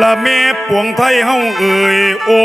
ละเมปวงไทยเฮาเอ่ยโอ้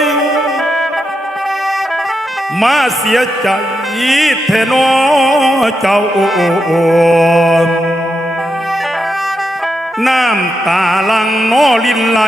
ยมาเสียใจแทนอเจ้าน้ำตาลังนอลินไหล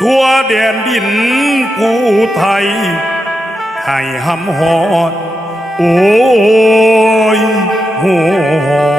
ทั่วแดนดินผู้ไทย ให้หำหอด โอ้ย หัว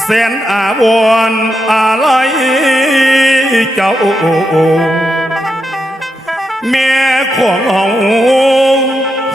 แสนอาวรณ์อะไรเจ้าแม่ของเอา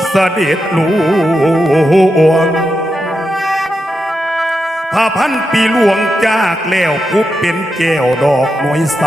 เสด็จหลวงพาพันปีหลวงจากแล้วพุบเป็นแก้วดอกหน่วยใส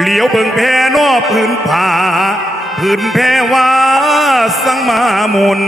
เหลียวเบิ่งแพนอพื้นผา พื้นแพว่าสังมามน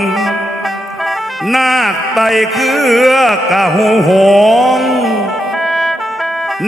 นาคไตเครือกะหูหอง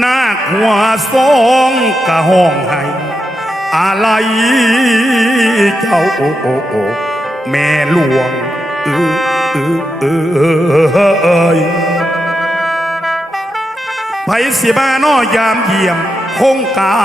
นาคหัวซองกะห้องให้อะไรเจ้าโอโอโอแม่หลวงเออเออเออเอยไผสิบ้านอยามเยี่ยมโครงกา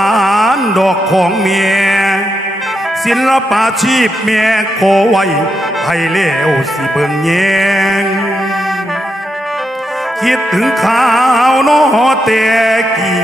รดอกของเมีย ศิลปาชีพเมียขอไว้ให้แล้วสิเบิ่งแยงคิดถึงข่าวนอแต่กี่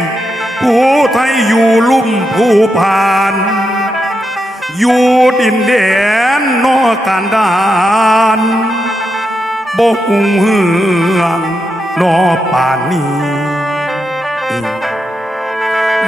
ผู้ไทยอยู่ลุ่มผู้ผ่าน อยู่ดินแดนนอการดานบกหุงเฮืองนอป่านนี้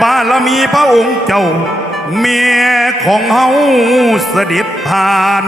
บารมีพระองค์เจ้า เมียของเฮาเสด็จผ่าน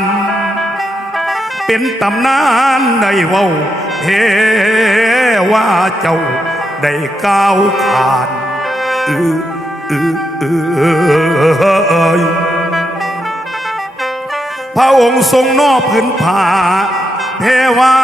เป็นตำนานได้เว้าเทว่าเจ้าได้ก้าวผ่านเออเออเออเอพระองค์ทรงนอบพื้นผ้าเทวา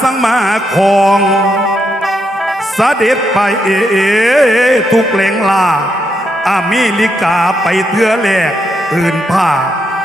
สังมาของสเสด็จไปเอทุกแหล่งลา อเมริกาไปเทือแรกตื่นผ้า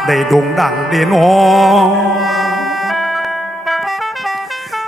ได้โด่งดังเดนอ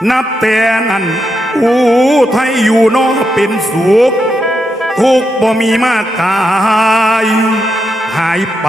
นับแต่นั้นอูไทยอยู่นอเป็นสุขทุกบ่มีมากกาย หายไป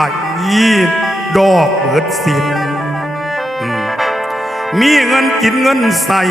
ดอกเบิดสินอืมมีเงินกินเงินใส่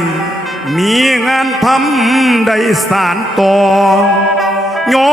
มีงานทำได้สารต่อ ย่อ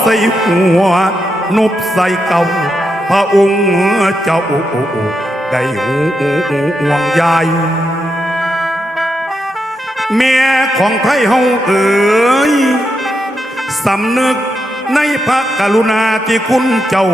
ใส่หัว นุบใส่เก่า พระองค์เจ้าได้หูห่วงใยเมียของไทยเฮาเอ๋ยสำนึกในพระกรุณาที่คุณเจ้า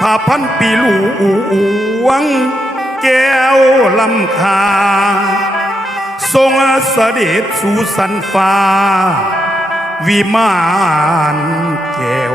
พาพันปีหลวง แก้วลำคา ทรงเสด็จสู่สันฟ้า วิมานแก้ว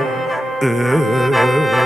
เอ๋ย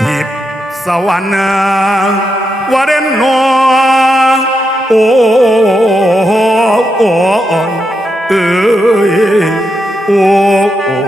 ทิพย์สวรรค์วาเรนโนโอ้โอ้เอ้ยโอ้โอ้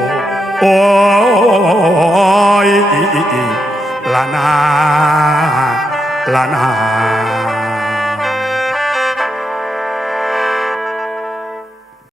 โอ้ยลานาลานา